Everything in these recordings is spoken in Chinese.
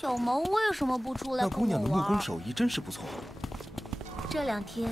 小萌为什么不出来那姑娘的木工手艺真是不错。这两天，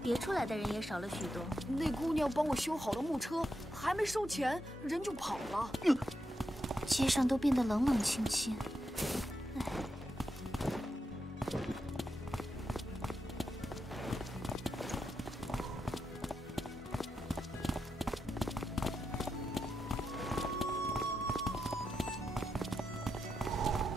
别出来的人也少了许多。那姑娘帮我修好了木车，还没收钱，人就跑了。街上都变得冷冷清清。客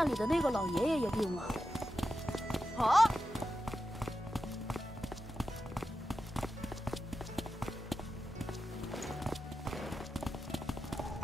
栈里的那个老爷爷也病了。啊！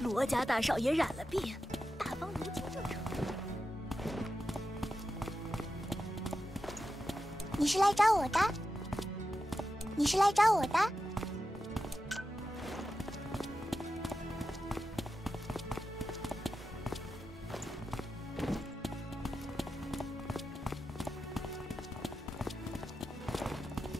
罗家大少爷染了病，大方如今正常。你是来找我的？你是来找我的？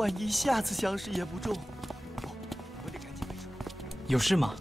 万一下次相识也不中，我得赶紧没事。有事吗？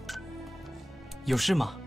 有事吗？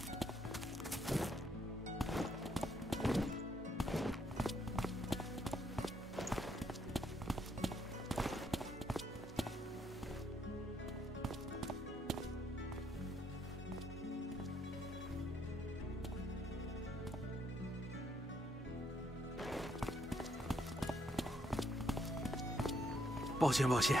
抱歉，抱歉，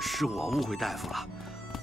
是我误会大夫了。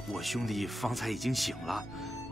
我兄弟方才已经醒了，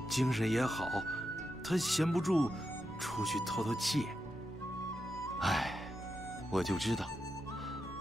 精神也好，他闲不住，出去透透气。唉，我就知道，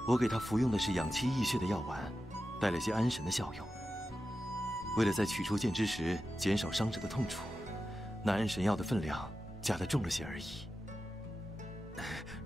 我给他服用的是养气益血的药丸，带了些安神的效用。为了在取出剑之时减少伤者的痛楚，那安神药的分量加的重了些而已。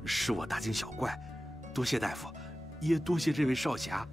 是我大惊小怪，多谢大夫。也多谢这位少侠。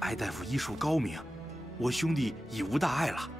艾大夫医术高明，我兄弟已无大碍了。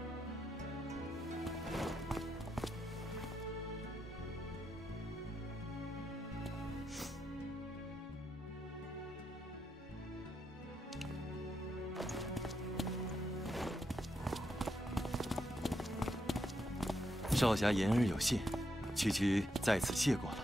少侠言而有信，区区在此谢过了。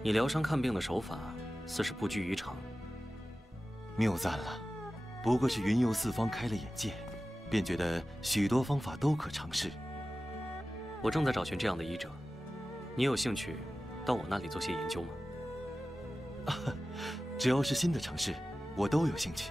你疗伤看病的手法，似是不拘于常。谬赞了，不过是云游四方开了眼界，便觉得许多方法都可尝试。我正在找寻这样的医者，你有兴趣到我那里做些研究吗？啊 只要是新的尝试，我都有兴趣。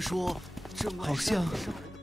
说，好像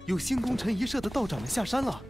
有新功臣一社的道长们下山了。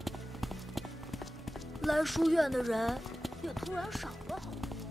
来书院的人也突然少了好多。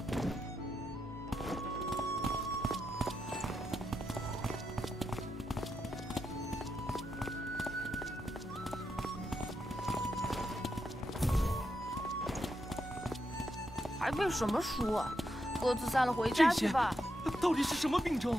还背什么书啊？各自散了，回家去吧。到底是什么病症？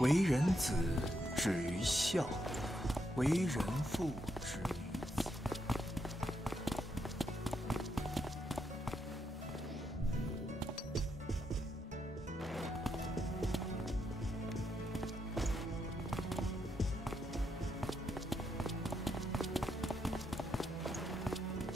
为人子，止于孝；为人父，止于子。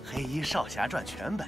黑衣少侠传全本。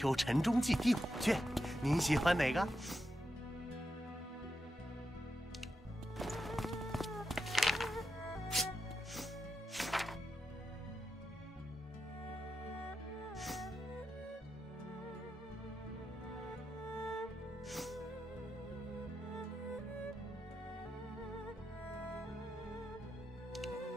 求《陈忠记》第五卷，您喜欢哪个？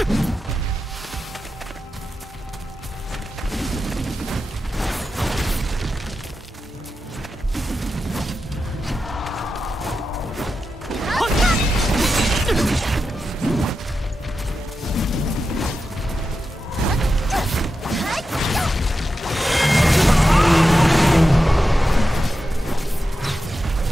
Ugh!